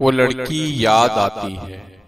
वो लड़की याद आती है,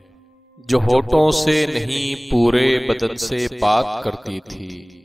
जो होठों से नहीं, पूरे बदन से बात करती थी।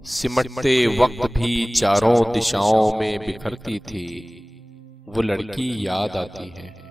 सिमटते वक्त भी चारों दिशाओं में बिखरती थी। वो लड़की याद आती है।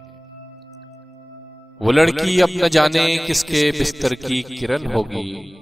वो लड़की अब न जाने किसके बिस्तर की किरण होगी।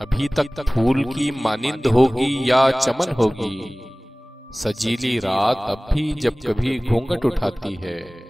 अभी तक फूल की मानिंद होगी या चमन होगी। सजीली रात अब भी जब कभी घूंघट उठाती है।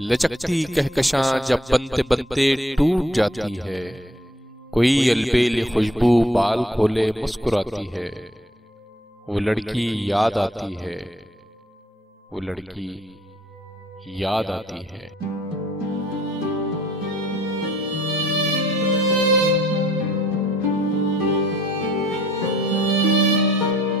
लचकती कहकशां जब बनते बनते टूट जाती है। कोई अलबेली खुशबू बाल खोले मुस्कुराती है। वो लड़की याद आती है। वो लड़की याद आती है।